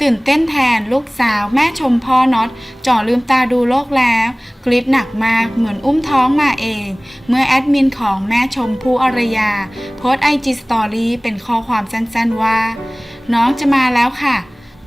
ตื่นเต้นแทนลูกสาวแม่ชมพ่อน็อตจ่อลืมตาดูโลกแล้ว กรีดหนักมากเหมือนอุ้มท้องมาเอง เมื่อแอดมินของแม่ชมผู้อรยา โพสไอจีสตอรี่เป็นข้อความสั้นๆว่า น้องจะมาแล้วค่ะ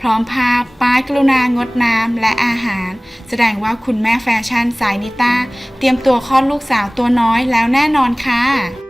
พร้อมภาพป้ายกรุณางดน้ำและอาหาร แสดงว่าคุณแม่แฟชั่นสายนิต้า เตรียมตัวคลอดลูกสาวตัวน้อยแล้วแน่นอนค่ะ